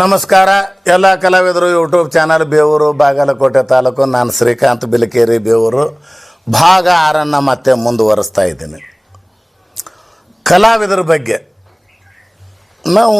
ನಮಸ್ಕಾರ. ಎಲ್ಲ ಕಲಾವಿದರು ಯೂಟ್ಯೂಬ್ ಚಾನಲ್ ಬೇವೂರು, ಬಾಗಲಕೋಟೆ ತಾಲೂಕು, ನಾನು ಶ್ರೀಕಾಂತ್, ಬಿಲಕೇರಿ, ಬೇವೂರು. ಭಾಗ ಆರನ್ನು ಮತ್ತೆ ಮುಂದುವರಿಸ್ತಾ ಇದ್ದೀನಿ. ಕಲಾವಿದರ ಬಗ್ಗೆ. ನಾವು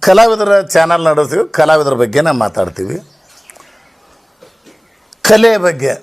ಕಲಾವಿದರ ಚಾನಲ್ ನಡೆಸ್ತೀವಿ, ಕಲಾವಿದರ ಬಗ್ಗೆನೇ ಮಾತಾಡ್ತೀವಿ. ಕಲೆ ಬಗ್ಗೆ.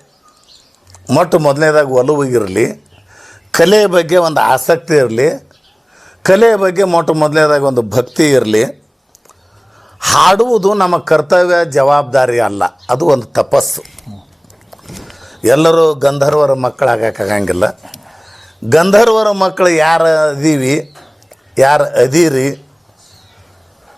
ಮೊಟ್ಟ ಮೊದಲನೇದಾಗಿ ಒಲವು ಇರಲಿ. ಕಲೆಯ ಬಗ್ಗೆ ಒಂದು ಆಸಕ್ತಿ ಇರಲಿ. ಕಲೆ ಬಗ್ಗೆ ಮೊಟ್ಟ ಮೊದಲನೇದಾಗಿ ಒಂದು ಭಕ್ತಿ ಇರಲಿ. ಹಾಡುವುದು ನಮ್ಮ ಕರ್ತವ್ಯ, ಜವಾಬ್ದಾರಿ ಅಲ್ಲ. ಅದು ಒಂದು ತಪಸ್ಸು. ಎಲ್ಲರೂ ಗಂಧರ್ವರ ಮಕ್ಕಳಾಗಕ್ಕಾಗಂಗಿಲ್ಲ ಗಂಧರ್ವರ ಮಕ್ಕಳು ಯಾರು ಅದೀವಿ ಯಾರು ಅದೀರಿ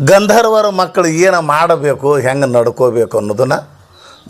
ಗಂಧರ್ವರ ಮಕ್ಕಳು ಏನು ಮಾಡಬೇಕು, ಹೆಂಗೆ ನಡ್ಕೋಬೇಕು ಅನ್ನೋದನ್ನು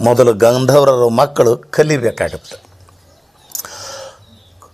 ಮೊದಲು ಗಂಧರ್ವರ ಮಕ್ಕಳು ಕಲಿಬೇಕಾಗತ್ತೆ.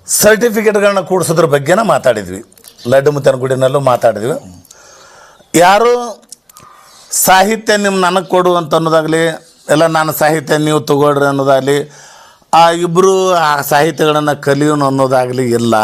ಸರ್ಟಿಫಿಕೇಟ್ಗಳನ್ನ ಕೂಡಿಸೋದ್ರ ಬಗ್ಗೆನೇ ಮಾತಾಡಿದ್ವಿ. ಲಡ್ಡುಮುತ್ತನ ಗುಡಿನಲ್ಲೂ ಮಾತಾಡಿದ್ವಿ. ಯಾರು ಸಾಹಿತ್ಯ ನಿಮ್ಮ ನನಗೆ ಕೊಡು ಅಂತ ಅನ್ನೋದಾಗಲಿ, ಎಲ್ಲ ನಾನು ಸಾಹಿತ್ಯ ನೀವು ತಗೊಳ್ರಿ ಅನ್ನೋದಾಗಲಿ, ಆ ಇಬ್ಬರು ಆ ಸಾಹಿತ್ಯಗಳನ್ನು ಕಲಿಯೋಣ ಅನ್ನೋದಾಗಲಿ ಇಲ್ಲ.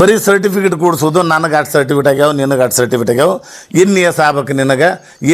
ಬರೀ ಸರ್ಟಿಫಿಕೇಟ್ ಕೊಡಿಸೋದು ನನಗೆ ಅಟ್ ಸರ್ಟಿಫಿಕೇಟ್ ಆಗ್ಯಾವ, ನಿನಗೆ ಅಟ್ ಸರ್ಟಿಫಿಕೇಟ್ ಆಗ್ಯಾವೆ. ಇನ್ನು ಎಸ್ ಆಗ್ಬೇಕು ನಿನಗೆ,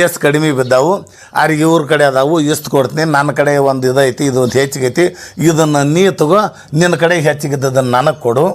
ಎಸ್ ಕಡಿಮೆ ಬಿದ್ದಾವು. ಆದ್ರೆ ಇವ್ರ ಕಡೆ ಅದಾವು, ಎಷ್ಟು ಕೊಡ್ತೀನಿ ನನ್ನ ಕಡೆ ಒಂದು ಇದೈತಿ ಇದು ಒಂದು ಹೆಚ್ಚಿಗೈತಿ, ಇದನ್ನು ನೀ ತಗೋ ನಿನ್ನ ಕಡೆ ಹೆಚ್ಚಿಗಿದ್ದದನ್ನು ನನಗೆ ಕೊಡು.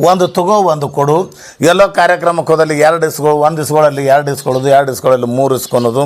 ಒಂದು ತಗೋ, ಒಂದು ಕೊಡು. ಎಲ್ಲೋ ಕಾರ್ಯಕ್ರಮಕ್ಕೆ ಹೋದಲ್ಲಿ ಎರಡು ಇಸ್ಕೊ ಒಂದು ಇಸ್ಕೊಳ್ಳಲ್ಲಿ ಎರಡು ಇಸ್ಕೊಳ್ಳೋದು ಎರಡು ಇಸ್ಕೊಳ್ಳಲ್ಲಿ ಮೂರು ಇಸ್ಕೊಳೋದು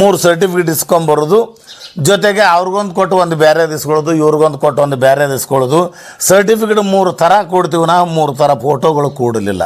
ಮೂರು ಸರ್ಟಿಫಿಕೇಟ್ ಇಸ್ಕೊಂಬರೋದು ಜೊತೆಗೆ ಅವ್ರಿಗೊಂದು ಕೊಟ್ಟು ಒಂದು ಬೇರೆ ಇಸ್ಕೊಳ್ಳೋದು, ಇವ್ರಿಗೊಂದು ಕೊಟ್ಟು ಒಂದು ಬೇರೆ ಇಸ್ಕೊಳ್ಳೋದು. ಸರ್ಟಿಫಿಕೇಟ್ ಮೂರು ಥರ ಕೊಡ್ತೀವಿ ನಾವು, ಮೂರು ಥರ ಫೋಟೋಗಳು ಕೂಡಲಿಲ್ಲ.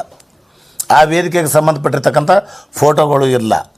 ಆ ವೇದಿಕೆಗೆ ಸಂಬಂಧಪಟ್ಟಿರ್ತಕ್ಕಂಥ ಫೋಟೋಗಳು ಇಲ್ಲ.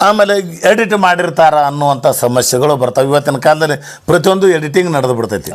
ಆಮೇಲೆ ಎಡಿಟ್ ಮಾಡಿರ್ತಾರ ಅನ್ನುವಂಥ ಸಮಸ್ಯೆಗಳು ಬರ್ತವೆ. ಇವತ್ತಿನ ಕಾಲದಲ್ಲಿ ಪ್ರತಿಯೊಂದು ಎಡಿಟಿಂಗ್ ನಡೆದು ಬಿಡ್ತೈತಿ.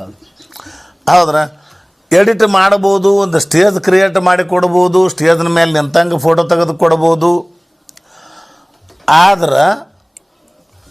ಹೌದ್ರ? ಎಡಿಟ್ ಮಾಡ್ಬೋದು ಒಂದು ಸ್ಟೇಜ್ ಕ್ರಿಯೇಟ್ ಮಾಡಿ ಕೊಡ್ಬೋದು, ಸ್ಟೇಜ್ನ ಮೇಲೆ ನಿಂತಂಗೆ ಫೋಟೋ ತೆಗೆದು ಕೊಡ್ಬೋದು. ಆದ್ರೆ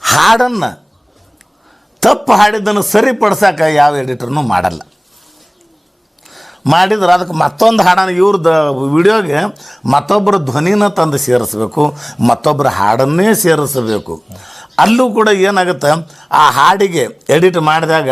ಹಾಡನ್ನು ತಪ್ಪು ಹಾಡಿದ್ದನ್ನು ಸರಿಪಡ್ಸೋಕೆ ಯಾವ ಎಡಿಟರ್ನು ಮಾಡಲ್ಲ. ಮಾಡಿದ್ರೆ ಅದಕ್ಕೆ ಮತ್ತೊಂದು ಹಾಡನ್ನು ಇವ್ರದ್ದು ವಿಡಿಯೋಗೆ ಮತ್ತೊಬ್ಬರ ಧ್ವನಿನ ತಂದು ಸೇರಿಸ್ಬೇಕು, ಮತ್ತೊಬ್ಬರ ಹಾಡನ್ನೇ ಸೇರಿಸಬೇಕು. ಅಲ್ಲೂ ಕೂಡ ಏನಾಗುತ್ತೆ, ಆ ಹಾಡಿಗೆ ಎಡಿಟ್ ಮಾಡಿದಾಗ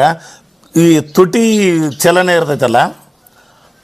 ಈ ತುಟಿ ಚಲನೆ ಇರ್ತೈತಲ್ಲ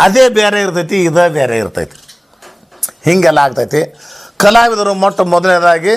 ಅದೇ ಬೇರೆ ಇರ್ತೈತಿ, ಇದೇ ಬೇರೆ ಇರ್ತೈತಿ. ಹೀಗೆಲ್ಲ ಆಗ್ತೈತಿ. ಕಲಾವಿದರು ಮೊಟ್ಟ ಮೊದಲನೇದಾಗಿ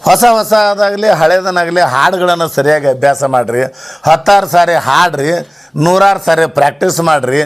ಹೊಸ ಹೊಸದಾಗಲಿ ಹಳೇದನಾಗಲಿ ಹಾಡುಗಳನ್ನು ಸರಿಯಾಗಿ ಅಭ್ಯಾಸ ಮಾಡಿರಿ. ಹತ್ತಾರು ಸಾರಿ ಹಾಡ್ರಿ, ನೂರಾರು ಸಾರಿ ಪ್ರಾಕ್ಟೀಸ್ ಮಾಡಿರಿ.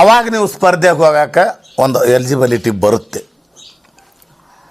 ಅವಾಗ ನೀವು ಸ್ಪರ್ಧೆಗೆ ಹೋಗಕ್ಕೆ ಒಂದು ಎಲಿಜಿಬಿಲಿಟಿ ಬರುತ್ತೆ.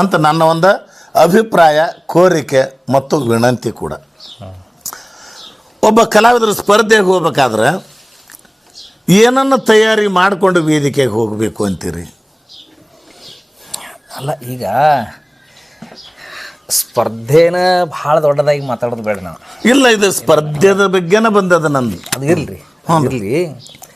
ಅಂತ ನನ್ನ ಒಂದು ಅಭಿಪ್ರಾಯ, ಕೋರಿಕೆ ಮತ್ತು ವಿನಂತಿ ಕೂಡ. ಒಬ್ಬ ಕಲಾವಿದರು ಸ್ಪರ್ಧೆಗೆ ಹೋಗ್ಬೇಕಾದ್ರೆ ಏನನ್ನು ತಯಾರಿ ಮಾಡಿಕೊಂಡು ವೇದಿಕೆಗೆ ಹೋಗಬೇಕು ಅಂತೀರಿ? ಅಲ್ಲ ಈಗ ಸ್ಪರ್ಧೆನ ಭಾಳ ದೊಡ್ಡದಾಗಿ ಮಾತಾಡೋದು ಬೇಡ ನಾವು ಇಲ್ಲ ಇದು ಸ್ಪರ್ಧೆದ ಬಗ್ಗೆನೇ ಬಂದದ ನಂದು. ಅದು ಇರಲಿ ಇರಲಿ.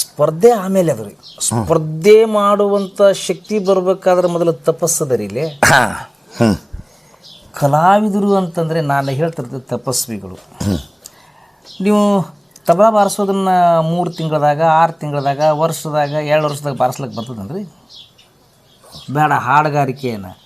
ಸ್ಪರ್ಧೆ ಆಮೇಲೆ ಅದು ರೀ ಸ್ಪರ್ಧೆ ಮಾಡುವಂಥ ಶಕ್ತಿ ಬರ್ಬೇಕಾದ್ರೆ ಮೊದಲು ತಪಸ್ಸದ ರೀ ಇಲ್ಲಿ. ಹಾಂ ಕಲಾವಿದರು ಅಂತಂದರೆ ನಾನು ಹೇಳ್ತಿರ್ತೀವಿ ತಪಸ್ವಿಗಳು. ನೀವು ತಬಲಾ ಬಾರಿಸೋದನ್ನ ಮೂರು ತಿಂಗಳದಾಗ ಆರು ತಿಂಗಳದಾಗ ವರ್ಷದಾಗ ಎರಡು ವರ್ಷದಾಗ ಬಾರಿಸ್ಲಿಕ್ಕೆ ಬರ್ತದನ್ರಿ? ಬೇಡ ಹಾಡುಗಾರಿಕೆಯನ್ನು.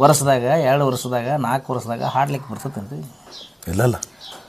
ವರ್ಷದಾಗ ಎರಡು ವರ್ಷದಾಗ ನಾಲ್ಕು ವರ್ಷದಾಗ ಹಾಡ್ಲಿಕ್ಕೆ ಬರ್ತದನ್ರಿ? ಇಲ್ಲಲ್ಲ.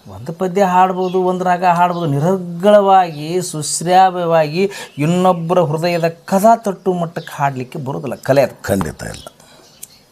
ಒಂದು ಪದ್ಯ ಹಾಡ್ಬೋದು ಒಂದು ರಾಗ ಹಾಡ್ಬೋದು ನಿರರ್ಗಳವಾಗಿ ಸುಶ್ರಾವ್ಯವಾಗಿ ಇನ್ನೊಬ್ಬರ ಹೃದಯದ ಕದ ತಟ್ಟು ಮಟ್ಟಕ್ಕೆ ಹಾಡಲಿಕ್ಕೆ ಬರೋದಿಲ್ಲ. ಕಲೆ ಅದು. ಖಂಡಿತ ಇಲ್ಲ.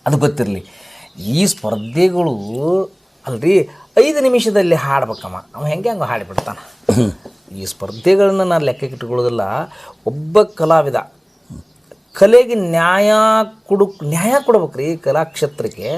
ಅದು ಗೊತ್ತಿರಲಿ. ಈ ಸ್ಪರ್ಧೆಗಳು ಅಲ್ರಿ? ಐದು ನಿಮಿಷದಲ್ಲಿ ಹಾಡ್ಬೇಕಮ್ಮ. ಅವ ಹೆಂಗೆ ಹಂಗೆ ಹಾಡಿಬಿಡ್ತಾನೆ? ಈ ಸ್ಪರ್ಧೆಗಳನ್ನ ನಾನು ಲೆಕ್ಕಕ್ಕೆ ಇಟ್ಕೊಳ್ಳೋದಿಲ್ಲ. ಒಬ್ಬ ಕಲಾವಿದ ಕಲೆಗೆ ನ್ಯಾಯ ಕೊಡು, ನ್ಯಾಯ ಕೊಡ್ಬೇಕ್ರಿ ಕಲಾಕ್ಷೇತ್ರಕ್ಕೆ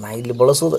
ನಾ ಇಲ್ಲಿ ಬಳಸೋದು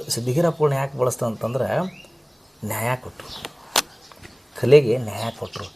ಪೂರ್ಣ ಯಾಕೆ ಬಳಸ್ತ ಅಂತಂದ್ರೆ ನ್ಯಾಯ ಕೊಟ್ಟರು ಕಲೆಗೆ ನ್ಯಾಯ ಕೊಟ್ಟರು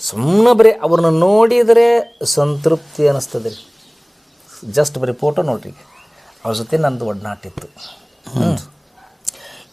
ಸುಮ್ಮನೆ ಬರೀ ಅವ್ರನ್ನ ನೋಡಿದರೆ ಸಂತೃಪ್ತಿ ಅನ್ನಿಸ್ತದೆ ರೀ ಜಸ್ಟ್ ಬರೀ ಫೋಟೋ ನೋಡ್ರಿ. ಅವ್ರ ಜೊತೆ ನಂದು ಒಡನಾಟಿತ್ತು.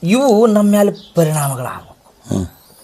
ಇವು ನಮ್ಮ ಮೇಲೆ ಪರಿಣಾಮಗಳಾಗಬೇಕು.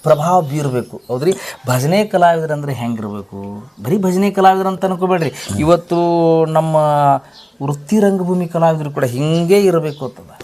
ಪ್ರಭಾವ ಬೀರಬೇಕು. ಹೌದ್ರಿ? ಭಜನೆ ಕಲಾವಿದರಂದ್ರೆ ಹೆಂಗಿರಬೇಕು? ಬರೀ ಭಜನೆ ಕಲಾವಿದರು ಅಂತ ಅನ್ಕೋಬೇಡ್ರಿ. ಇವತ್ತು ನಮ್ಮ ವೃತ್ತಿ ರಂಗಭೂಮಿ ಕಲಾವಿದರು ಕೂಡ ಹಿಂಗೆ ಇರಬೇಕು ಅಂತದ.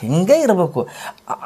ಹಿಂಗೆ ಇರಬೇಕು.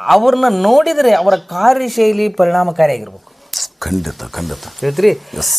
ಅವ್ರನ್ನ ನೋಡಿದರೆ ಅವರ ಕಾರ್ಯಶೈಲಿ ಪರಿಣಾಮಕಾರಿಯಾಗಿರ್ಬೇಕು. ಖಂಡಿತ ಖಂಡಿತ. ಹೇಳ್ತೀರಿ?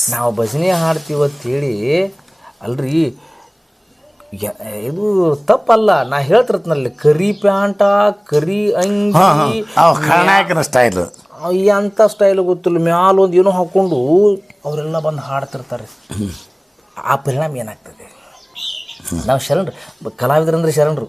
ನಾವು ಭಜನೆ ಹಾಡ್ತೀವಿ ಅಂತೇಳಿ ಅಲ್ರಿ? ಯ- ಇದು ತಪ್ಪಲ್ಲ. ನಾ ಹೇಳ್ತಿರ್ತನಲ್ಲಿ ಕರಿ ಪ್ಯಾಂಟ ಕರಿ ಅಂಗಿ ಸ್ಟೈಲ್ ಖಳನಾಯಕನ ಸ್ಟೈಲು ಎಂಥ ಸ್ಟೈಲ್ ಗೊತ್ತಿಲ್ಲ. ಮ್ಯಾಲ ಒಂದು ಏನೋ ಹಾಕೊಂಡು ಅವರೆಲ್ಲ ಬಂದು ಹಾಡ್ತಿರ್ತಾರೆ. ಆ ಪರಿಣಾಮ ಏನಾಗ್ತದೆ? ನಾವು ಶರಣರು. ಕಲಾವಿದರಂದ್ರೆ ಶರಣರು.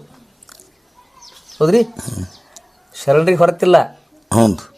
ಹೌದ್ರಿ? ಶರಣರಿಗೆ ಹೊರತಿಲ್ಲ. ಹೌದು.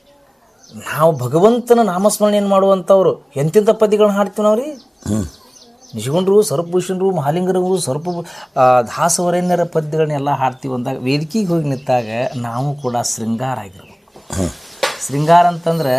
ನಾವು ಭಗವಂತನ ನಾಮಸ್ಮರಣೆಯನ್ನು ಮಾಡುವಂಥವ್ರು? ಎಂತೆಂಥ ಪದ್ಯಗಳನ್ನ ಹಾಡ್ತೀವಿ ನಾವು ರೀ ಹ್ಞೂ ನಿಜಗೊಂಡ್ರು ಸರ್ಪಭೂಷಣರು ಮಹಾಲಿಂಗರವರು ಸರ್ಪ ದಾಸವರೇಣ್ಯರ ಪದ್ಯಗಳನ್ನೆಲ್ಲ ಹಾಡ್ತೀವಿ ಅಂದಾಗ ವೇದಿಕೆಗೆ ಹೋಗಿ ನಿಂತಾಗ ನಾವು ಕೂಡ ಶೃಂಗಾರ ಆಗಿರ್ಬೇಕು. ಶೃಂಗಾರ ಅಂತಂದ್ರೆ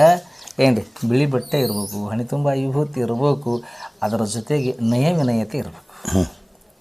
ಏನು ರೀ ಬಿಳಿ ಬಟ್ಟೆ ಇರಬೇಕು ಹಣಿ ತುಂಬ ವಿಭೂತಿ ಇರಬೇಕು ಅದರ ಜೊತೆಗೆ ನಯ ವಿನಯತೆ ಇರಬೇಕು.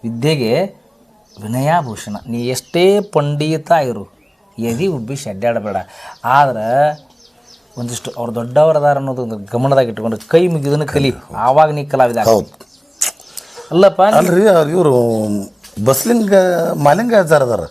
ವಿದ್ಯೆಗೆ ವಿನಯಾಭೂಷಣ. ನೀ ಎಷ್ಟೇ ಪಂಡಿತ ಇರು ಎದಿ ಉಬ್ಬಿ ಅಡ್ಡಾಡಬೇಡ ಆದ್ರೆ ಒಂದಿಷ್ಟು ಅವ್ರು ದೊಡ್ಡವರದಾರ ಅನ್ನೋದು ಒಂದು ಗಮನದಾಗ ಇಟ್ಕೊಂಡು ಕೈ ಮುಗಿದನ್ನು ಕಲಿ. ಆವಾಗ ನೀ ಕಲಾವಿದ ಅಲ್ಲಪ್ಪ ಅಲ್ರಿ ಅವ್ರು ಇವರು ಬಸ್ಲಿಂಗ ಮಾಲಿಂಗ ಜಾರ ಅದಾರ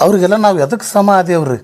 ಅವ್ರಿಗೆಲ್ಲ ನಾವು ಎದಕ್ಕೆ ಸಮ ಅದೇವ್ರಿ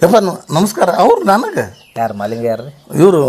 ಯಪ್ಪ ನಮಸ್ಕಾರ ಅವ್ರು ನನಗೆ. ಯಾರು ಮಾಲಿಂಗ ಯಾರ್ರಿ? ಇವರು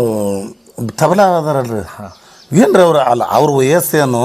ತಬಲ ಅದಾರಲ್ರಿ. ಏನ್ರಿ ಅವ್ರು? ಅಲ್ಲ ಅವ್ರ ವಯಸ್ಸೇನು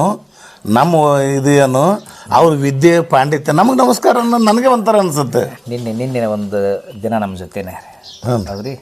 ನಮ್ಮ ಇದು ಏನು ಅವ್ರ ವಿದ್ಯೆ ಪಾಂಡಿತ್ಯ ನಮಗೆ ನಮಸ್ಕಾರ ಅನ್ನೋದು ನನಗೆ ಒಂಥರ ಅನ್ಸುತ್ತೆ. ನಿನ್ನೆ ನಿನ್ನೆ ಒಂದು ದಿನ ನಮ್ಮ ಜೊತೆನೇ. ಹೌದ್ರಿ?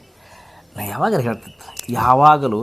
ನಾ ಯಾವಾಗ ಹೇಳ್ತಿತ್ತು ಯಾವಾಗಲೂ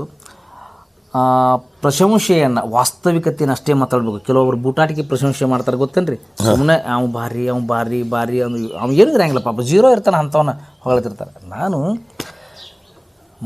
ಪ್ರಶಂಸೆಯನ್ನು ವಾಸ್ತವಿಕತೆಯನ್ನು ಅಷ್ಟೇ ಮಾತಾಡ್ಬೇಕು. ಕೆಲವೊಬ್ರು ಬೂಟಾಟಿಕೆ ಪ್ರಶಂಸೆ ಮಾಡ್ತಾರೆ ಗೊತ್ತೇನ್ರಿ? ಸುಮ್ಮನೆ ಅವ್ನು ಭಾರಿ ಅವ್ನು ಭಾರಿ ಭಾರಿ ಅವ್ನು ಅವ್ನು ಏನು ಇರಂಗಿಲ್ಲ ಪಾಪ. ಜೀರೋ ಇರ್ತಾನೆ ಅಂಥವನ್ನ ಹೊಗಳ್ತಿರ್ತಾರೆ ನಾನು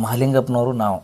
ಮಹಲಿಂಗಪ್ಪನವರು ನಾವು.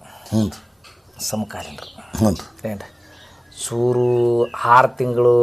ಸಮಕಾಲೀನರು. ಏನು ಚೂರು ಆರು ತಿಂಗಳು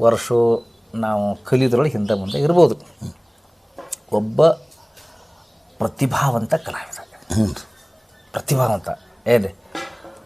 ವರ್ಷ ನಾವು ಕಲಿಯೋದ್ರೊಳಗೆ ಹಿಂದೆ ಮುಂದೆ ಇರ್ಬೋದು. ಒಬ್ಬ ಪ್ರತಿಭಾವಂತ ಕಲಾವಿದ. ಪ್ರತಿಭಾವಂತ. ಏನು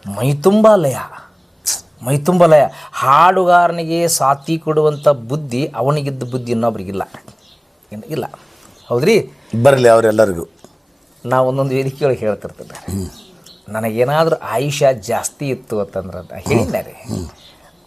ಮೈತುಂಬ ಲಯ. ಮೈತುಂಬ ಲಯ. ಹಾಡುಗಾರನಿಗೆ ಸಾತಿ ಕೊಡುವಂಥ ಬುದ್ಧಿ ಅವನಿಗಿದ್ದ ಬುದ್ಧಿ ಇನ್ನೊಬ್ರಿಗಿಲ್ಲ ಇಲ್ಲ. ಹೌದ್ರಿ? ಬರಲಿ ಅವರೆಲ್ಲರಿಗೂ. ನಾವು ಒಂದೊಂದು ವೇದಿಕೆ ಒಳಗೆ ಹೇಳ್ತಿರ್ತೇನೆ. ನನಗೇನಾದರೂ ಆಯುಷ್ಯ ಜಾಸ್ತಿ ಇತ್ತು ಅಂತಂದ್ರೆ ಅಂತ ಹೇಳಿದ್ದೆ ರೀ?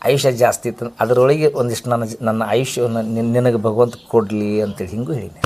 ಆಯುಷ್ಯ ಜಾಸ್ತಿ ಇತ್ತು ಅದರೊಳಗೆ ಒಂದಿಷ್ಟು ನನ್ನ ನನ್ನ ಆಯುಷ್ಯವನ್ನು ನಿನ್- ನಿನಗೆ ಭಗವಂತ ಕೊಡಲಿ ಅಂತೇಳಿ ಹಿಂಗೂ ಹೇಳಿದ್ದೆ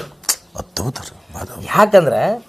ಯಾಕಂದ್ರೆ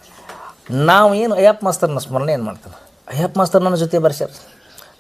ನಾವು ಏನು ಅಯ್ಯಪ್ಪ ಮಾಸ್ತರ್ನ ಸ್ಮರಣೆ ಏನು ಮಾಡ್ತಾನೆ ಅಯ್ಯಪ್ಪ ಮಾಸ್ತರ್ ನನ್ನ ಜೊತೆ ಬರ್ಸ್ಯಾರ.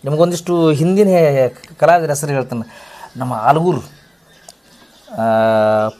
ನಿಮಗೊಂದಿಷ್ಟು ಹಿಂದಿನ ಕಲಾವಿದರ ಹೆಸರು ಹೇಳ್ತಾನೆ. ನಮ್ಮ ಆಲಗೂರು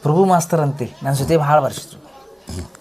ಪ್ರಭು ಮಾಸ್ತರ್ ಅಂತೆ ನನ್ನ ಜೊತೆ ಭಾಳ ಬರ್ಸಿದ್ರು.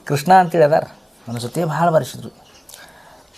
ಕೃಷ್ಣ ಅಂತೇಳಿ ಅದಾರ, ನನ್ನ ಜೊತೆ ಭಾಳ ಬರ್ಸಿದ್ರು.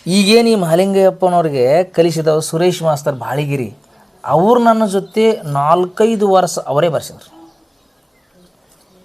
ಈಗೇನು ಈ ಮಹಾಲಿಂಗಯ್ಯಪ್ಪನವ್ರಿಗೆ ಕಲಿಸಿದವ ಸುರೇಶ್ ಮಾಸ್ತರ್ ಬಾಳಿಗಿರಿ, ಅವ್ರು ನನ್ನ ಜೊತೆ ನಾಲ್ಕೈದು ವರ್ಷ ಅವರೇ ಬರ್ಸಿದ್ರು.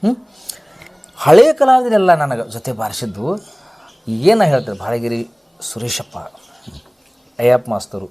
ಹ್ಞೂ ಹಳೆಯ ಕಲಾವಿದರೆಲ್ಲ ನನಗೆ ಜೊತೆ ಬಾರಿಸಿದ್ದು ಏನು ಹೇಳ್ತಾರೆ ಬಾಳಗಿರಿ ಸುರೇಶಪ್ಪ? ಅಯ್ಯಪ್ಪ ಮಾಸ್ತರು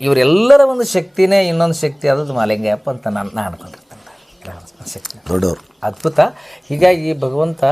ಇವರೆಲ್ಲರ ಒಂದು ಶಕ್ತಿನೇ ಇನ್ನೊಂದು ಶಕ್ತಿ ಆದದ್ದು ಮಾಲಿಂಗಯ್ಯಪ್ಪ ಅಂತ ನಾನು ನಾನು ಅನ್ಕೊಂಡಿರ್ತೇನೆ. ಶಕ್ತಿ. ದೊಡ್ಡವರು. ಅದ್ಭುತ. ಹೀಗಾಗಿ ಭಗವಂತ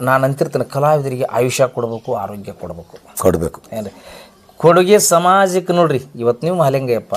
ನಾನು ಅಂತಿರ್ತೇನೆ ಕಲಾವಿದರಿಗೆ ಆಯುಷ್ಯ ಕೊಡಬೇಕು ಆರೋಗ್ಯ ಕೊಡಬೇಕು. ಕೊಡಬೇಕು. ಏನು ಕೊಡುಗೆ ಸಮಾಜಕ್ಕೆ ನೋಡ್ರಿ ಇವತ್ತು ನೀವು ಮಾಲಿಂಗಯ್ಯಪ್ಪ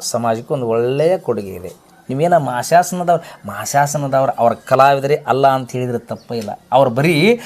ಸಮಾಜಕ್ಕೆ ಒಂದು ಒಳ್ಳೆಯ ಕೊಡುಗೆ ಇದೆ. ನೀವೇನ ಮಾಶಾಸನದವ್ರು ಮಾಶಾಸನದವ್ರು ಅವ್ರ ಕಲಾವಿದರೇ ಅಲ್ಲ ಅಂತ ಹೇಳಿದ್ರೆ ತಪ್ಪೇ ಇಲ್ಲ. ಅವ್ರು ಬರೀ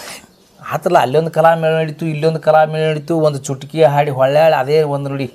ಆತಲ್ಲ, ಅಲ್ಲೊಂದು ಕಲಾ ಮೇಳ ನಡೀತು, ಇಲ್ಲೊಂದು ಕಲಾ ಮೇಳ ನಡೀತು, ಒಂದು ಚುಟುಕಿ ಹಾಡಿ ಹೊಳ್ಯಾಳ ಅದೇ ಒಂದು ನೋಡಿ,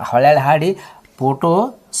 ಆ ಹೊಳ್ಯಾಳ ಹಾಡಿ ಫೋಟೋ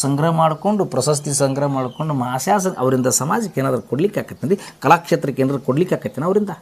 ಸಂಗ್ರಹ ಮಾಡಿಕೊಂಡು, ಪ್ರಶಸ್ತಿ ಸಂಗ್ರಹ ಮಾಡಿಕೊಂಡು, ಮಾಸ್ಯಾಸ, ಅವರಿಂದ ಸಮಾಜಕ್ಕೆ ಏನಾದರೂ ಕೊಡ್ಲಿಕ್ಕೆ ಆಕತ್ತಂದ್ರೆ ಕಲಾಕ್ಷೇತ್ರಕ್ಕೆ ಏನಾದ್ರು ಕೊಡ್ಲಿಕ್ಕೆ ಆಕತ್ತೇನ ಅವರಿಂದ?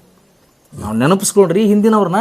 ನಾವು ನೆನಪಿಸ್ಕೊಂಡ್ರಿ ಹಿಂದಿನವ್ರನ್ನ.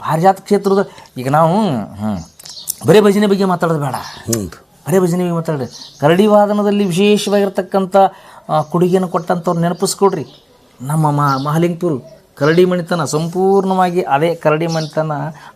ಪಾರಿಜಾತ ಕ್ಷೇತ್ರದ, ಈಗ ನಾವು ಹ್ಞೂ ಬರೇ ಭಜನೆ ಬಗ್ಗೆ ಮಾತಾಡೋದು ಬೇಡ. ಬರೀ ಭಜನೆ ಬಗ್ಗೆ ಮಾತಾಡ್ರಿ. ಕರಡಿ ವಾದನದಲ್ಲಿ ವಿಶೇಷವಾಗಿರ್ತಕ್ಕಂಥ ಕೊಡುಗೆಯನ್ನು ಕೊಟ್ಟಂಥವ್ರು ನೆನಪಿಸ್ಕೊಡ್ರಿ. ನಮ್ಮ ಮಹಾಲಿಂಗಪುರ ಕರಡಿ ಮಣಿತನ ಸಂಪೂರ್ಣವಾಗಿ ಅದೇ ಕರಡಿ ಮಣಿತನ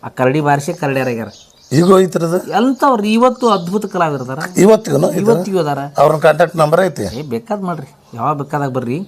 ಆ ಕರಡಿ ಬಾರಿಸಿ ಕರಡಿಯರಾಗ್ಯಾರ. ಈಗ ಐತ್ರದು ಎಂಥವ್ರು ಇವತ್ತು ಅದ್ಭುತ ಕಲಾವಿದರದಾರ. ಇವತ್ತಿಗೂ ಇವತ್ತಿಗೂ ಅದಾರ. ಅವ್ರ ಕಾಂಟ್ಯಾಕ್ಟ್ ನಂಬರ್ ಐತಿ? ಏ ಬೇಕಾದ್ ಮಾಡ್ರಿ. ಯಾವಾಗ ಬೇಕಾದಾಗ ಬರ್ರಿ.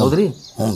ಹೌದ್ರಿ? ಹ್ಞೂ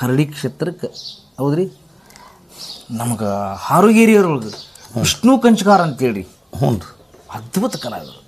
ಕರಡಿ ಕ್ಷೇತ್ರಕ್ಕೆ ಹೌದ್ರಿ? ನಮ್ಗೆ ಹಾರುಗೇರಿಯವ್ರೊಳಗೆ ವಿಷ್ಣು ಕಂಚಗಾರ ಅಂತೇಳಿ. ಹ್ಞೂ ಅದ್ಭುತ ಕಲಾವಿದರು.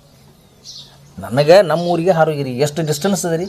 ನನಗೆ ನಮ್ಮ ಊರಿಗೆ ಹಾರುಗಿರಿ ಎಷ್ಟು ಡಿಸ್ಟೆನ್ಸ್ ಅದ ರೀ?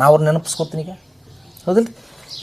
ನಾವು ಅವ್ರು ನೆನಪಿಸ್ಕೊತೀನಿ ಈಗ. ಹೌದಿಲ್ಲ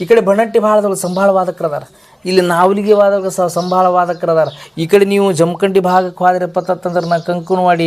ಈ ಕಡೆ ಬಣ್ಣಟ್ಟಿ ಭಾಳದೊಳಗೆ ಸಂಭಾಳ ಅದಾರ. ಇಲ್ಲಿ ನಾವಲಿಗೆ ವಾದಕ ಸ ಸಂಭಾಳ ವಾದಕರದಾರ ಈ ಕಡೆ ನೀವು ಜಮಖಂಡಿ ಭಾಗಕ್ಕೆ ಹೋದ್ರಪ್ಪ ಅಂತಂದ್ರೆ ನಾ ಕಂಕುನವಾಡಿ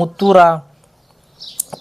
ಮುತ್ತೂರ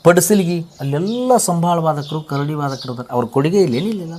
ಪಡಸಲಿಗಿ ಅಲ್ಲೆಲ್ಲ ಸಂಭಾಳ ವಾದಕರು ಕರಡಿ ವಾದಕರು ಅದಾರ. ಅವ್ರ ಕೊಡುಗೆ ಇಲ್ಲೇನಿಲ್ಲ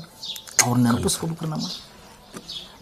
ಅವ್ರು ನೆನಪಿಸ್ಕೊಬೇಕ್ರಿ ನಮ್ಮ.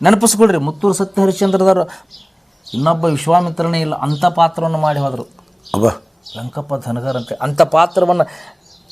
ನೆನಪಿಸ್ಕೊಳ್ರಿ ಮುತ್ತೂರು ಸತ್ಯ ಹರಿಶ್ಚಂದ್ರದವರು ಇನ್ನೊಬ್ಬ ವಿಶ್ವಾಮಿತ್ರನೇ ಇಲ್ಲ ಅಂಥ ಪಾತ್ರವನ್ನು ಮಾಡಿ ಹೋದರು. ಅಬ್ಬ. ಲಂಕಪ್ಪ ಧನಗರ್ ಅಂತ. ಅಂಥ ಪಾತ್ರವನ್ನು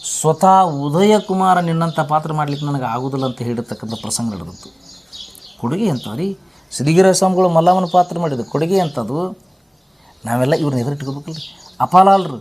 ಸ್ವತಃ ಉದಯ ಕುಮಾರ ನಿನ್ನಂಥ ಪಾತ್ರ ಮಾಡಲಿಕ್ಕೆ ನನಗೆ ಆಗೋದಿಲ್ಲ ಅಂತ ಹೇಳಿರ್ತಕ್ಕಂಥ ಪ್ರಸಂಗ ನಡೆದಿತ್ತು. ಕೊಡುಗೆ ಅಂತ ರೀ? ಸಿರಿಗಿರ ಸ್ವಾಮಿಗಳು ಮಲ್ಲಮ್ಮನ ಪಾತ್ರ ಮಾಡಿದ್ದು ಕೊಡುಗೆ ಅಂಥದ್ದು ನಾವೆಲ್ಲ ಇವ್ರನ್ನ ಎದುರಿಟ್ಕೋಬೇಕಲ್ರಿ ಅಪಾಲಾಲ್ರು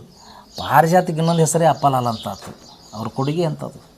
ಪಾರಿಜಾತಿಗೆ ಇನ್ನೊಂದು ಹೆಸರೇ ಅಪಾಲಾಲ್ ಅಂತ ಆತು. ಅವ್ರ ಕೊಡುಗೆ ಅಂಥದ್ದು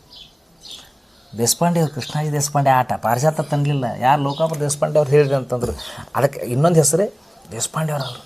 ದೇಶಪಾಂಡೆ ಅವ್ರು ಕೃಷ್ಣಾಜಿ ದೇಶಪಾಂಡೆ ಆಟ. ಪಾರಿಜಾತ ತನ್ನಲಿಲ್ಲ ಯಾರು ಲೋಕಾಪುರ ದೇಶಪಾಂಡೆ ಅವ್ರು ಹೇಳಿದ್ರು ಅಂತಂದ್ರು. ಅದಕ್ಕೆ ಇನ್ನೊಂದು ಹೆಸರೇ ದೇಶಪಾಂಡೆ ಅವ್ರು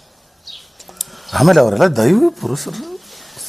ಆಮೇಲೆ ಅವರೆಲ್ಲ ದೈವಿ ಪುರುಷರು.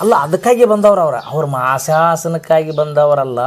ಅಲ್ಲ ಅದಕ್ಕಾಗಿ ಬಂದವ್ರು ಅವ್ರ. ಅವ್ರ ಮಾಶಾಸನಕ್ಕಾಗಿ ಬಂದವರಲ್ಲ.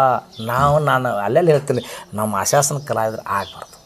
ನಾವು ನಾನು ಅಲ್ಲೆಲ್ಲಿ ಹೇಳ್ತೀನಿ ನಾವು ಮಾಶಾಸನ ಕಲಾವಿದ್ರು ಆಗಬಾರ್ದು.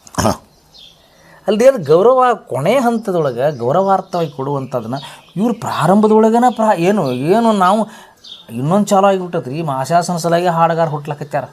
ಅಲ್ಲಿ ಅದು ಗೌರವ ಕೊನೆ ಹಂತದೊಳಗೆ ಗೌರವಾರ್ಥವಾಗಿ ಕೊಡುವಂಥದ್ದನ್ನ ಇವ್ರು ಪ್ರಾರಂಭದೊಳಗನ ಪ್ರಾ ಏನು ಏನು ನಾವು ಇನ್ನೊಂದು ಚಾಲು ಆಗಿಬಿಟ್ಟದ್ರಿ ಮಾಶಾಸನ ಸಲಾಗಿ ಹಾಡುಗಾರ ಹುಟ್ಲಕತ್ಯಾರ.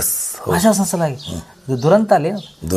ಎಸ್ ಮಾಶಾಸನ ಸಲಾಗಿ ಇದು ದುರಂತ ಅಲ್ಲಿ.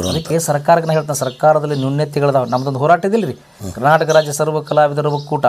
ಅದಕ್ಕೆ ಸರ್ಕಾರಕ್ಕೆ ನಾ ಹೇಳ್ತಾನೆ ಸರ್ಕಾರದಲ್ಲಿ ನ್ಯೂನ್ಯತೆಗಳದಾವ ನಮ್ದೊಂದು ಹೋರಾಟ ಇದಿಲ್ಲ ರೀ ಕರ್ನಾಟಕ ರಾಜ್ಯ ಸರ್ವ ಕಲಾವಿದರ ಒಕ್ಕೂಟ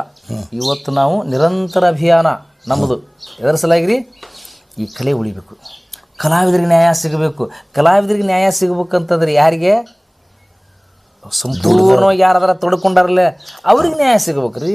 ಇವತ್ತು ನಾವು ನಿರಂತರ ಅಭಿಯಾನ ನಮ್ಮದು ಎದರ ಸಲಾಗಿ ರೀ ಈ ಕಲೆ ಉಳಿಬೇಕು. ಕಲಾವಿದರಿಗೆ ನ್ಯಾಯ ಸಿಗಬೇಕು. ಕಲಾವಿದರಿಗೆ ನ್ಯಾಯ ಸಿಗಬೇಕಂತಂದ್ರೆ ಯಾರಿಗೆ? ಸಂಪೂರ್ಣವಾಗಿ ಯಾರಾದ್ರೂ ತೊಡ್ಕೊಂಡಾರಲ್ಲೇ. ಅವ್ರಿಗೆ ನ್ಯಾಯ ಸಿಗಬೇಕು ರೀ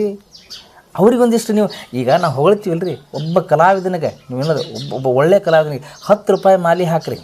ಅವ್ರಿಗೆ ಒಂದಿಷ್ಟು ನೀವು ಈಗ ನಾವು ಹೊಗಳ್ತೀವಲ್ಲ ರೀ ಒಬ್ಬ ಕಲಾವಿದನಿಗೆ ನೀವು ಏನದು ಒಬ್ಬ ಒಬ್ಬ ಒಳ್ಳೆಯ ಕಲಾವಿದನಿಗೆ ಹತ್ತು ರೂಪಾಯಿ ಮಾಲಿ ಹಾಕ್ರಿ.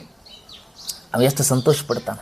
ಅವ ಎಷ್ಟು ಸಂತೋಷ ಪಡ್ತಾನೆ.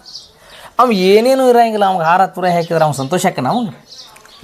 ಅವ ಏನೇನು ಇರಂಗಿಲ್ಲ ಅವ್ಗೆ ಹಾರ ಹತ್ತು ರೂಪಾಯಿ ಹಾಕಿದ್ರೆ ಅವ್ನು ಸಂತೋಷ ಹಾಕನ ನಾವು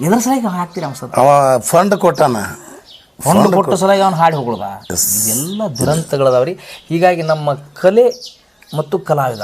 ಎದ್ರ ಸಲಾಗಿ ಅವ್ನು ಹಾಕ್ತೀರಿ ಅವ್ನು ಸಂತೋಷ ಅವ ಫಂಡ್ ಕೊಟ್ಟಾನ. ಫಂಡ್ ಕೊಟ್ಟ ಸಲಾಗಿ ಅವ್ನು ಹಾಡಿ ಹೋಗ್ಳದ. ಇವೆಲ್ಲ ದುರಂತಗಳದಾವ್ರಿ. ಹೀಗಾಗಿ ನಮ್ಮ ಕಲೆ ಮತ್ತು ಕಲಾವಿದ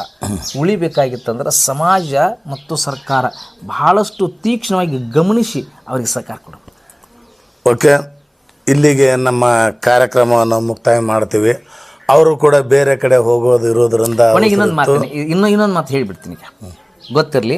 ಉಳಿಬೇಕಾಗಿತ್ತಂದ್ರೆ ಸಮಾಜ ಮತ್ತು ಸರ್ಕಾರ ಬಹಳಷ್ಟು ತೀಕ್ಷ್ಣವಾಗಿ ಗಮನಿಸಿ ಅವರಿಗೆ ಸಹಕಾರ ಕೊಡಬೇಕು. ಓಕೆ? ಇಲ್ಲಿಗೆ ನಮ್ಮ ಕಾರ್ಯಕ್ರಮವನ್ನು ಮುಕ್ತಾಯ ಮಾಡ್ತೀವಿ. ಅವರು ಕೂಡ ಬೇರೆ ಕಡೆ ಹೋಗೋದು ಇರೋದ್ರಿಂದ ಇನ್ನೊಂದು ಮಾತು ಇನ್ನೂ ಇನ್ನೊಂದು ಮಾತು ಹೇಳಿಬಿಡ್ತೀನಿ ಗೊತ್ತಿರಲಿ.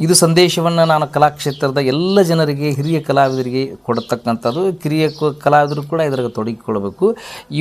ಇದು ಸಂದೇಶವನ್ನು ನಾನು ಕಲಾಕ್ಷೇತ್ರದ ಎಲ್ಲ ಜನರಿಗೆ ಹಿರಿಯ ಕಲಾವಿದರಿಗೆ ಕೊಡತಕ್ಕಂಥದ್ದು. ಕಿರಿಯ ಕಲಾವಿದರು ಕೂಡ ಇದರಾಗ ತೊಡಗಿಕೊಳ್ಳಬೇಕು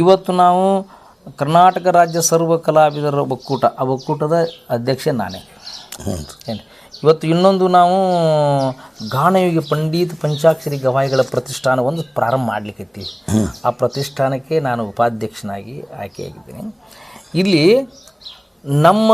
ಇವತ್ತು ನಾವು ಕರ್ನಾಟಕ ರಾಜ್ಯ ಸರ್ವ ಕಲಾವಿದರ ಒಕ್ಕೂಟ ಆ ಒಕ್ಕೂಟದ ಅಧ್ಯಕ್ಷ ನಾನೇ. ಹ್ಞೂ ಏನು? ಇವತ್ತು ಇನ್ನೊಂದು ನಾವು ಗಾನಯೋಗಿ ಪಂಡಿತ್ ಪಂಚಾಕ್ಷರಿ ಗವಾಯಿಗಳ ಪ್ರತಿಷ್ಠಾನ ಒಂದು ಪ್ರಾರಂಭ ಮಾಡಲಿಕ್ಕೈತಿ ಆ ಪ್ರತಿಷ್ಠಾನಕ್ಕೆ ನಾನು ಉಪಾಧ್ಯಕ್ಷನಾಗಿ ಆಯ್ಕೆಯಾಗಿದ್ದೀನಿ. ಇಲ್ಲಿ ನಮ್ಮ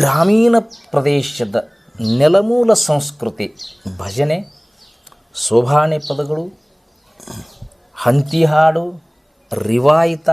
ಗ್ರಾಮೀಣ ಪ್ರದೇಶದ ನೆಲಮೂಲ ಸಂಸ್ಕೃತಿ ಭಜನೆ ಸೋಭಾನೆ ಪದಗಳು ಹಂತಿ ಹಾಡು ರಿವಾಯಿತ,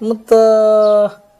ಮತ್ತು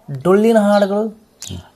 ಡೊಳ್ಳಿನ ಹಾಡುಗಳು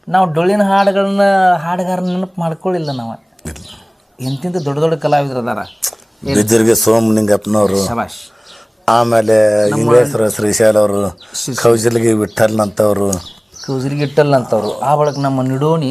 ನಾವು ಡೊಳ್ಳಿನ ಹಾಡುಗಳನ್ನ ಹಾಡುಗಾರ ನೆನಪು ಮಾಡ್ಕೊಳ್ಳಿಲ್ಲ ನಾವು. ಎಂತಿಂತ ದೊಡ್ಡ ದೊಡ್ಡ ಕಲಾವಿದರು ಅದಾರ ಬಿಜ್ಜರ್ಗೆ ಸೋಮಲಿಂಗಪ್ಪನವರು ಶಬಾಷ್. ಆಮೇಲೆ ಇಂಗ್ಲೇಶ್ವರ ಶ್ರೀಶೈಲ ಅವರು ಕೌಜಲ್ಗಿ ವಿಠಲ್ ಅಂತವರು ಕೌಜಲ್ಗೆ ವಿಠಲ್ ಅಂತವ್ರು ಆ ಬಳಕ ನಮ್ಮ ನಿಡೋಣಿ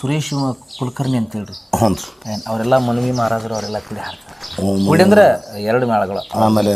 ಸುರೇಶ್ ಕುಲಕರ್ಣಿ ಅಂತೇಳಿ ಹ್ಞೂ ಏನ್ ಅವರೆಲ್ಲ ಮನವಿ ಮಹಾರಾಜರು ಅವರೆಲ್ಲ ಕುಡಿ ಹಾಡ್ತಾರೆ. ಕುಡಿ ಅಂದ್ರೆ ಎರಡು ಮೇಳಗಳು. ಆಮೇಲೆ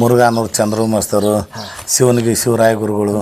ಮುರುಘಾನೂರು ಚಂದ್ರಮಸ್ತರು ಶಿವನಿಗೆ ಶಿವರಾಯ ಗುರುಗಳು.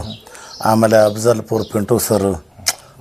ಆಮೇಲೆ ಅಫ್ಜಲ್ಪುರ್ ಪಿಂಟು ಸರ್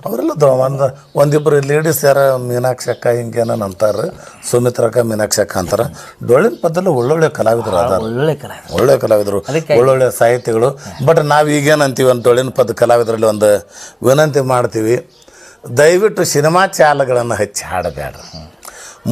ಅವರೆಲ್ಲ ದೊ ಒಂದು ಒಂದಿಬ್ಬರು ಲೇಡೀಸ್ ಯಾರ ಮೀನಾಕ್ಷಕ್ಕ ಹಿಂಗೇನ ಅಂತಾರೆ ಸುಮಿತ್ರಕ್ಕ ಮೀನಾಕ್ಷಕ್ಕ ಅಂತಾರೆ. ಡೊಳ್ಳಿನ ಪದ್ದಲ್ಲಿ ಒಳ್ಳೊಳ್ಳೆ ಕಲಾವಿದರು ಅದಾರ. ಒಳ್ಳೆ ಕಲಾವಿದರು. ಒಳ್ಳೆ ಕಲಾವಿದರು ಒಳ್ಳೊಳ್ಳೆ ಸಾಹಿತಿಗಳು. ಬಟ್ ನಾವು ಈಗೇನಂತೀವಿ ಒಂದು ಡೊಳ್ಳಿನ ಪದ ಕಲಾವಿದರಲ್ಲಿ ಒಂದು ವಿನಂತಿ ಮಾಡ್ತೀವಿ. ದಯವಿಟ್ಟು ಸಿನಿಮಾ ಚಾಲಗಳನ್ನು ಹಚ್ಚಿ ಹಾಡಬೇಡ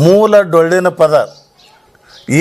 ಮೂಲ ಡೊಳ್ಳಿನ ಪದ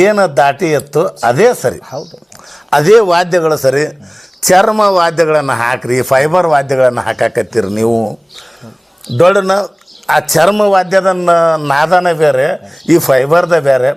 ಏನು ದಾಟಿ ಎತ್ತು ಅದೇ ಸರಿ. ಹೌದು. ಅದೇ ವಾದ್ಯಗಳು ಸರಿ. ಚರ್ಮ ವಾದ್ಯಗಳನ್ನು ಹಾಕ್ರಿ ಫೈಬರ್ ವಾದ್ಯಗಳನ್ನು ಹಾಕಾಕತ್ತೀರಿ ನೀವು. ದೊಡ್ಡನ ಆ ಚರ್ಮ ವಾದ್ಯದ ನಾದನೇ ಬೇರೆ ಈ ಫೈಬರ್ದ ಬೇರೆ.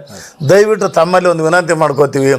ದಯವಿಟ್ಟು ತಮ್ಮಲ್ಲಿ ಒಂದು ವಿನಂತಿ ಮಾಡ್ಕೋತೀವಿ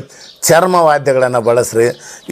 ಚರ್ಮ ವಾದ್ಯಗಳನ್ನು ಬಳಸ್ರಿ.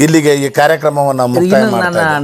ಇಲ್ಲಿಗೆ ಈ ಕಾರ್ಯಕ್ರಮವನ್ನು ಮುಕ್ತಾಯ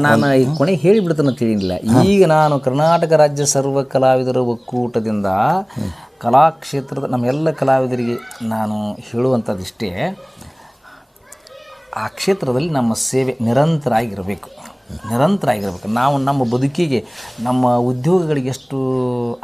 ನಾನು ಈ ಕೊನೆ ಹೇಳಿಬಿಡ್ತಾನೆ ತಿಳಿಯಲಿಲ್ಲ ಈಗ ನಾನು ಕರ್ನಾಟಕ ರಾಜ್ಯ ಸರ್ವ ಕಲಾವಿದರ ಒಕ್ಕೂಟದಿಂದ ಕಲಾಕ್ಷೇತ್ರದ ನಮ್ಮೆಲ್ಲ ಕಲಾವಿದರಿಗೆ ನಾನು ಹೇಳುವಂಥದ್ದಿಷ್ಟೇ. ಆ ಕ್ಷೇತ್ರದಲ್ಲಿ ನಮ್ಮ ಸೇವೆ ನಿರಂತರ ಆಗಿರಬೇಕು ನಿರಂತರ ಆಗಿರಬೇಕು ನಾವು ನಮ್ಮ ಬದುಕಿಗೆ, ನಮ್ಮ ಉದ್ಯೋಗಗಳಿಗೆ ಎಷ್ಟು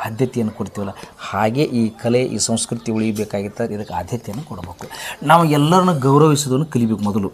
ಆದ್ಯತೆಯನ್ನು ಕೊಡ್ತೀವಲ್ಲ, ಹಾಗೆ ಈ ಕಲೆ, ಈ ಸಂಸ್ಕೃತಿ ಉಳಿಬೇಕಾಗಿತ್ತ ಇದಕ್ಕೆ ಆದ್ಯತೆಯನ್ನು ಕೊಡಬೇಕು. ನಾವು ಎಲ್ಲರನ್ನು ಗೌರವಿಸೋದನ್ನು ಕಲಿಬೇಕು ಮೊದಲು.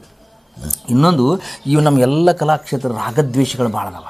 ಇನ್ನೊಂದು ಇವು ನಮ್ಮ ಎಲ್ಲ ಕಲಾಕ್ಷೇತ್ರ ರಾಗದ್ವೇಷಗಳು ಭಾಳ ಅದಾವ.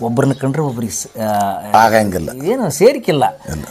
ಒಬ್ಬರನ್ನ ಕಂಡ್ರೆ ಒಬ್ಬರಿಗೆ ಆಗಂಗಿಲ್ಲ. ಏನು ಸೇರಿಕಿಲ್ಲ.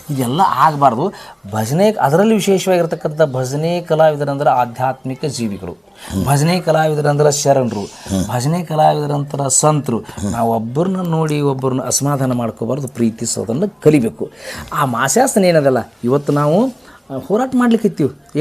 ಇದೆಲ್ಲ ಆಗಬಾರ್ದು. ಭಜನೆ ಅದರಲ್ಲಿ ವಿಶೇಷವಾಗಿರ್ತಕ್ಕಂಥ ಭಜನೆ ಕಲಾವಿದರಂದ್ರೆ ಆಧ್ಯಾತ್ಮಿಕ ಜೀವಿಗಳು. ಭಜನೆ ಕಲಾವಿದರಂದ್ರೆ ಶರಣರು. ಭಜನೆ ಕಲಾವಿದರಂತರ ಸಂತರು. ನಾವು ಒಬ್ಬರನ್ನ ನೋಡಿ ಒಬ್ಬರನ್ನ ಅಸಮಾಧಾನ ಮಾಡ್ಕೋಬಾರ್ದು ಪ್ರೀತಿಸೋದನ್ನು ಕಲಿಬೇಕು. ಆ ಮಾಸಾಸನ ಏನದಲ್ಲ ಇವತ್ತು ನಾವು ಹೋರಾಟ ಮಾಡ್ಲಿಕ್ಕೆ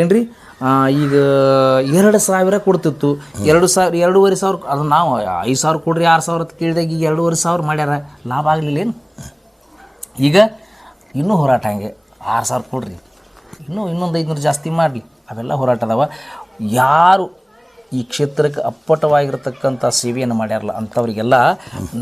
ಏನ್ರಿ? ಈಗ ಎರಡು ಸಾವಿರ ಕೊಡ್ತಿತ್ತು. ಎರಡು ಸಾವಿರ ಎರಡೂವರೆ ಸಾವಿರ ಅದು ನಾವು, ಐದು ಸಾವಿರ ಕೊಡ್ರಿ, ಆರು ಸಾವಿರ ಕೇಳಿದಾಗ ಈಗ ಎರಡೂವರೆ ಸಾವಿರ ಮಾಡ್ಯಾರ. ಲಾಭ ಆಗಲಿಲ್ಲ ಏನು? ಈಗ ಇನ್ನೂ ಹೋರಾಟ ಹಂಗೆ. ಆರು ಸಾವಿರ ಕೊಡ್ರಿ. ಇನ್ನೂ ಇನ್ನೊಂದು ಐದುನೂರು ಜಾಸ್ತಿ ಮಾಡಲಿ. ಅವೆಲ್ಲ ಹೋರಾಟ ಅದಾವ. ಯಾರು ಈ ಕ್ಷೇತ್ರಕ್ಕೆ ಅಪ್ಪಟವಾಗಿರ್ತಕ್ಕಂಥ ಸೇವೆಯನ್ನು ಮಾಡ್ಯಾರಲ್ಲ ಅಂಥವರಿಗೆಲ್ಲ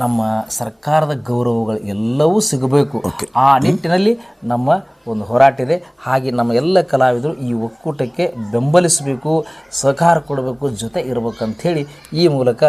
ನಮ್ಮ ಸರ್ಕಾರದ ಗೌರವಗಳು ಎಲ್ಲವೂ ಸಿಗಬೇಕು. ಆ ನಿಟ್ಟಿನಲ್ಲಿ ನಮ್ಮ ಒಂದು ಹೋರಾಟ ಇದೆ. ಹಾಗೆ ನಮ್ಮ ಎಲ್ಲ ಕಲಾವಿದರು ಈ ಒಕ್ಕೂಟಕ್ಕೆ ಬೆಂಬಲಿಸಬೇಕು ಸಹಕಾರ ಕೊಡಬೇಕು ಜೊತೆ ಇರಬೇಕು ಅಂಥೇಳಿ ಈ ಮೂಲಕ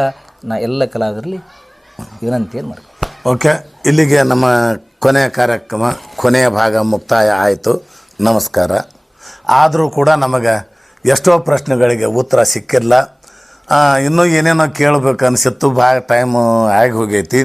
ನಾ ಎಲ್ಲ ಕಲಾವಿದರಲ್ಲಿ ವಿನಂತಿಯನ್ನು ಮಾಡ್ತೀನಿ ಓಕೆ ಇಲ್ಲಿಗೆ ನಮ್ಮ ಕೊನೆಯ ಕಾರ್ಯಕ್ರಮ ಕೊನೆಯ ಭಾಗ ಮುಕ್ತಾಯ ಆಯಿತು. ನಮಸ್ಕಾರ. ಆದರೂ ಕೂಡ ನಮಗೆ ಎಷ್ಟೋ ಪ್ರಶ್ನೆಗಳಿಗೆ ಉತ್ತರ ಸಿಕ್ಕಿಲ್ಲ ಇನ್ನೂ ಏನೇನೋ ಕೇಳಬೇಕು ಅನಿಸಿತ್ತು ಭಾಗ ಟೈಮು ಆಗಿ ಹೋಗೈತಿ.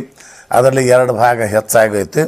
ಅದರಲ್ಲಿ ಎರಡು ಭಾಗ ಹೆಚ್ಚಾಗೈತಿ.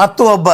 ಮತ್ತು ಒಬ್ಬ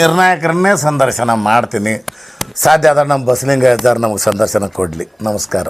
ನಿರ್ಣಾಯಕರನ್ನೇ ಸಂದರ್ಶನ ಮಾಡ್ತೀನಿ. ಸಾಧ್ಯ ಆದ್ರೆ ನಮ್ಮ ಬಸಲಿಂಗ ಇದ್ದಾರೆ ನಮಗೆ ಸಂದರ್ಶನ ಕೊಡಲಿ. ನಮಸ್ಕಾರ.